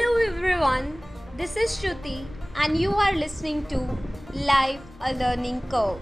everyone, this is Shruti, and you are listening to Life a Learning Curve.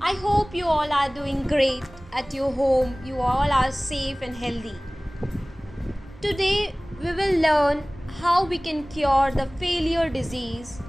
I hope you all are doing great at your home, you all are safe and healthy. Today, we will learn how we can cure the failure disease,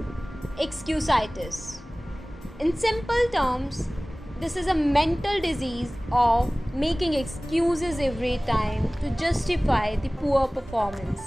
excusitis. In simple terms, this is a mental disease of making excuses every time to justify the poor performance.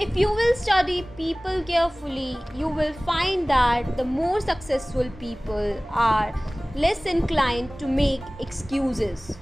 If you will study people carefully, you will find that the more successful people are less inclined to make excuses.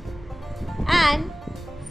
And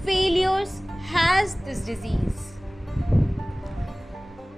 failures has this disease.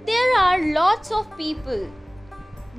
There are lots of people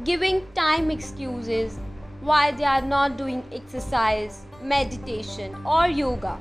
giving time excuses why they are not doing exercise, meditation, or yoga.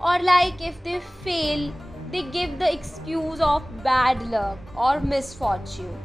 Or, like if they fail, they give the excuse of bad luck or misfortune.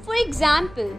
For example,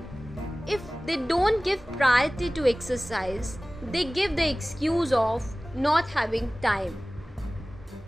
if they don't give priority to exercise, they give the excuse of not having time.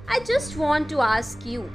I just want to ask you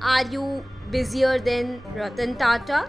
are you busier than Ratan Tata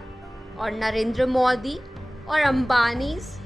or Narendra Modi or Ambani's,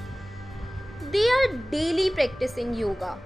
they are daily practicing yoga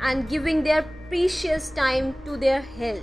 and giving their precious time to their health.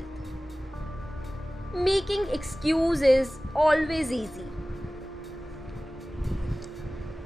Making excuses always easy.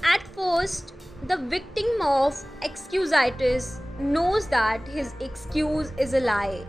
At first, the victim of excusitis knows that his excuse is a lie.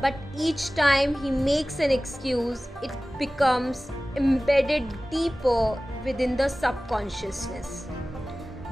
But each time he makes an excuse, it becomes embedded deeper within the subconsciousness.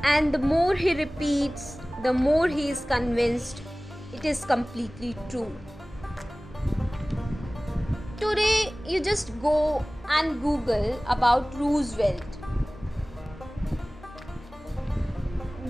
And the more he repeats, the more he is convinced it is completely true. Today, you just go and Google about Roosevelt.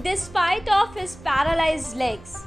Despite of his paralyzed legs,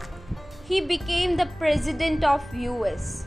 he became the president of US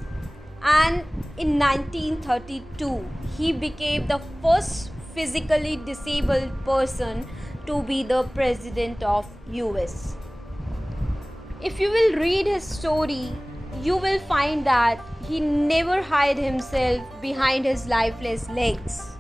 and in 1932 he became the first physically disabled person to be the president of US. If you will read his story, you will find that he never hid himself behind his lifeless legs.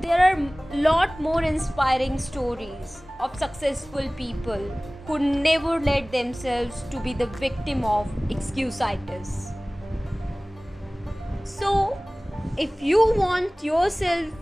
There are lot more inspiring stories of successful people who never let themselves to be the victim of excusitis. So, if you want yourself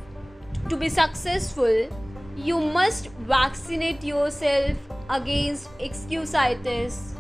to be successful, you must vaccinate yourself against excusitis,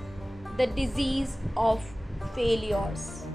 the disease of failures.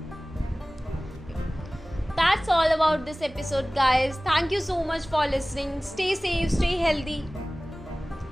That's all about this episode, guys. Thank you so much for listening. Stay safe, stay healthy,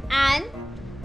and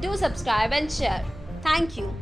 do subscribe and share. Thank you.